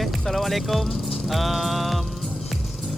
Okay, Assalamualaikum. Um,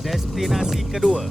Destinasi kedua.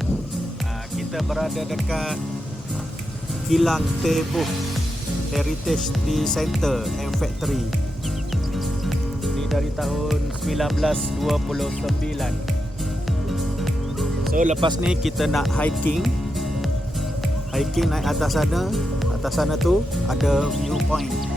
Uh, Kita berada dekat Kilang Tebuh Heritage Tea Center and Factory. Ini dari tahun 1929 So lepas ni kita nak hiking. Hiking naik atas sana. Atas sana tu ada viewpoint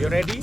You ready?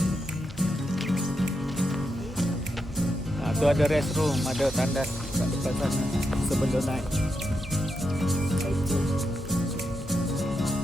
Ah, tu ada restroom, ada tandas kat depan sana sebelum naik.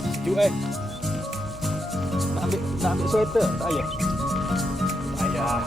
Sejuk eh? Nak ambil, nak ambil sweater? Tak payah? Tak payah.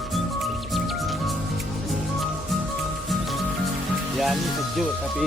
Ya ni sejuk tapi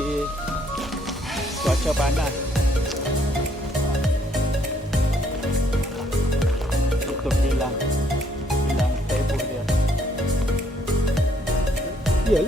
cuaca panas. Juga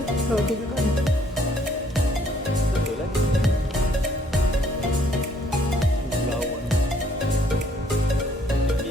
Betul lah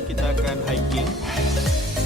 kita akan hiking.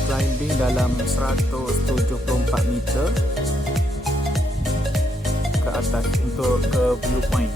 Climbing dalam 174 meter Ke atas untuk ke viewpoint.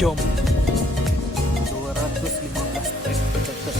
Jom. 215 trek dekat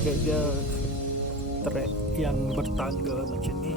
Kayak trek yang bertangga macam ni.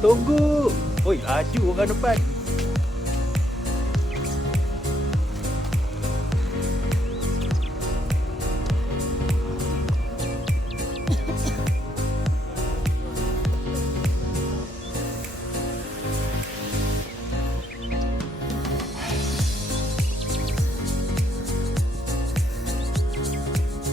Tunggu. Oi, laju orang depan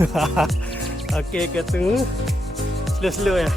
Okey ke tu Slow-slow ya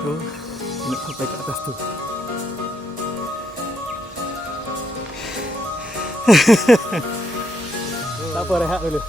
Tu Nak sampai ke atas tu? Tak apa rehat dulu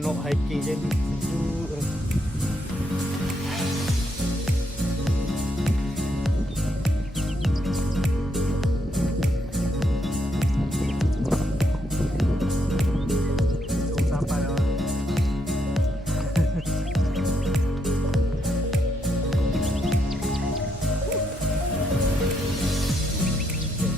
Oh, seronok hiking je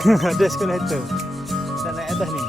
Ada eskalator. Kita naik atas ni.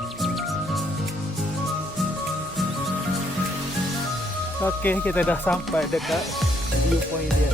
Okey, kita dah sampai dekat viewpoint dia.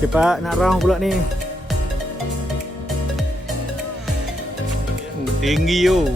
Cepat nak round pula ni. Tinggi yo.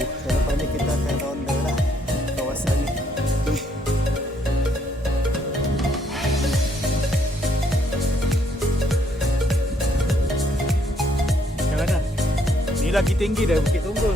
Lagi tinggi dah Bukit Tunggul.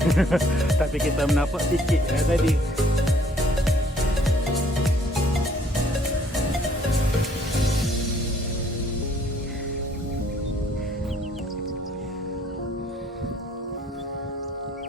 Tapi kita menapak sikit lah tadi.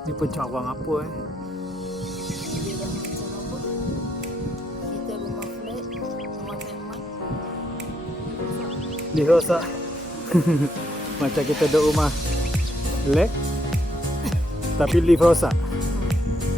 Ni pencawang apa eh? Dia dah macam apa Kita rumah flat Rumah temat Lift rosak Macam kita duduk rumah Lek. Tapi lift rosak.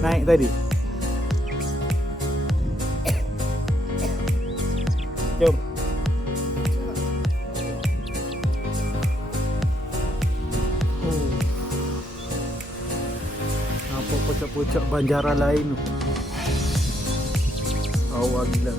Naik tadi. Jom. Oh. Nampak pucak-pucak banjaran lain tu. Awal gila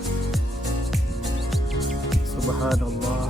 Subhanallah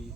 so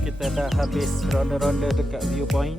kita dah habis ronda-ronda dekat viewpoint.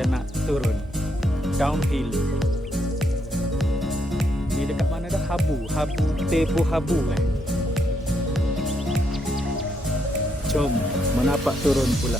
Kita nak turun downhill. Ni dekat mana dah? Habu, Habu, Tebu Habu kan. Jom menapak turun pula.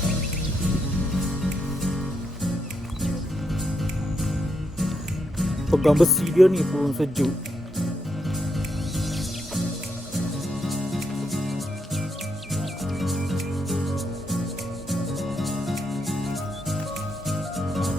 Pegang besi dia ni pun sejuk.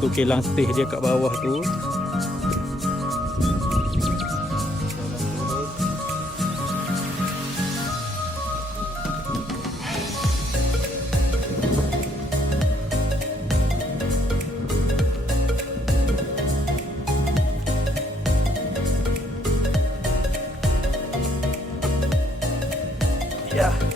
Tu kilang setih dia kat bawah tu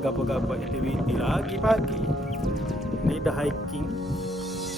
gapa-gapa aktiviti lagi pagi. Ni dah hiking.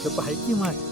Lepas hiking makan.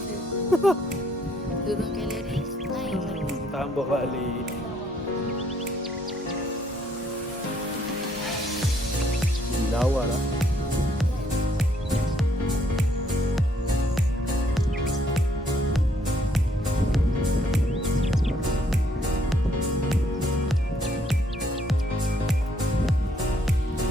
Turun Naik Hmm, tambah balik. Lawa lah.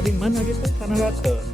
Ni mana kita? Tanah rata.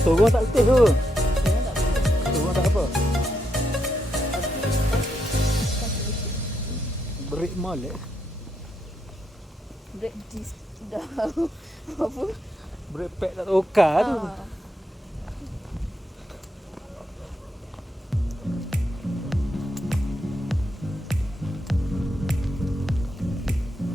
Turun tak letih tu. Jangan tak apa. Break molek. Break disc dah apa? Break pad tak tukar tu. Ah.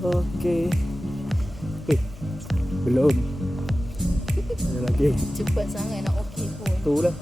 Okey. Eh, belum. Ada lagi. Cepat sangat nak okey pun. Tu lah.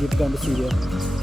Dia pegang besi dia.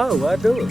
Tak tahu, ada. Oh.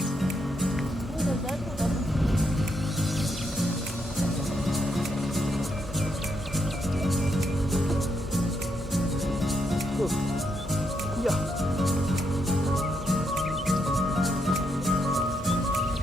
Ya.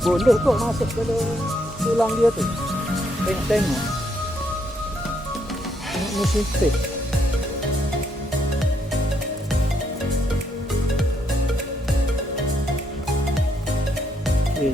Boleh kok masuk dalam tulang dia tu. Tengok-tengok. Tengok mesin steak. Eh,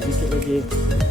sikit lagi. Okey,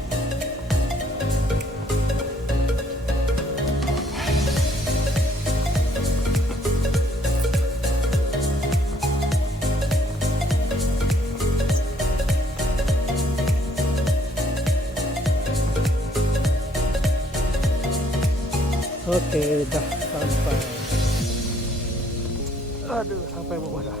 Aduh, sampai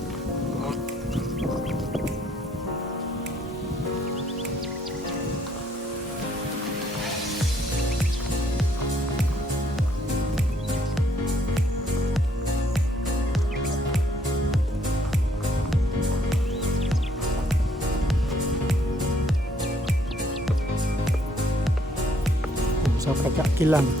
kilang.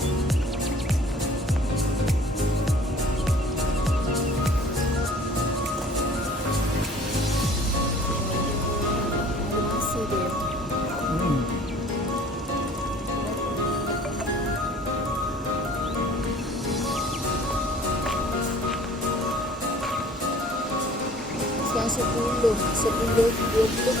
我。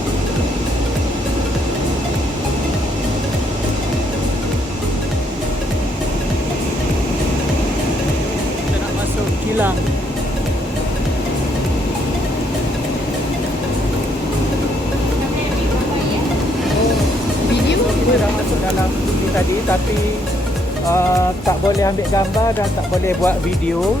Boleh ambil gambar dan tak boleh buat video.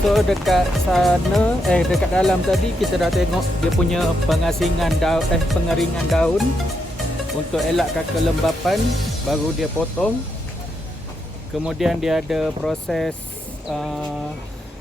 So dekat sana eh dekat dalam tadi kita dah tengok dia punya pengasingan daun eh pengeringan daun untuk elakkan kelembapan baru dia potong. Kemudian dia ada proses uh,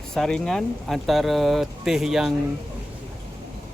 saringan antara teh yang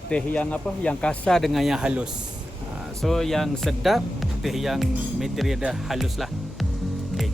teh yang apa yang kasar dengan yang halus. Ha, so yang sedap teh yang material dah halus lah.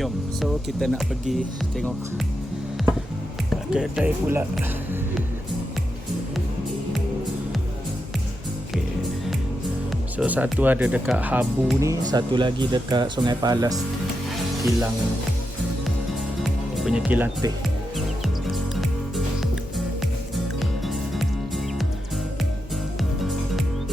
Jom. So kita nak pergi tengok kedai pula. Okay. So satu ada dekat Habu ni, satu lagi dekat Sungai Palas. Kilang punya kilang teh.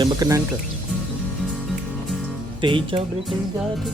Ayan ba kananta? Teja breaking dati.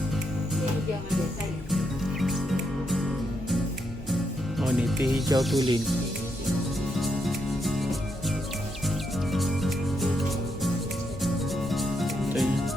Oh, ni Teja tulin.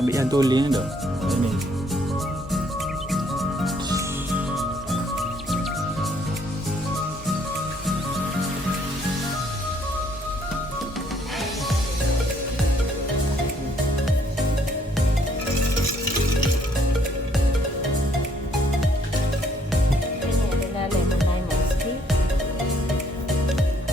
Ambil yang tulin dah. Ini.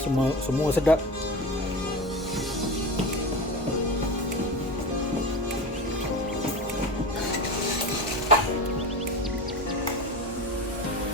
Semua semua sedap.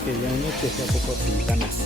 Okey, yang ini taste apa kopi panas.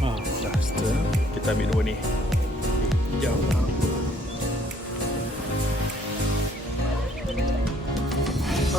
Ah, kita ambil dua ni. Hijau.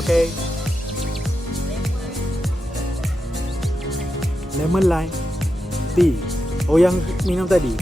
Okay. Lemon lime tea. Oh yang minum tadi.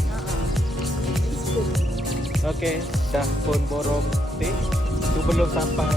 Okay, dah pun borong teh. Tu belum sampai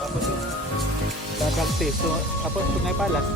apa tu? Dadang teh tu apa Sungai Palas.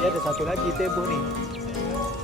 Dia ada satu lagi table ni.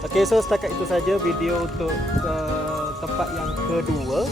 Okay, so setakat itu saja video untuk uh, tempat yang kedua.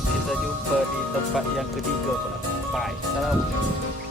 Kita jumpa di tempat yang ketiga pula. Bye. Assalamualaikum.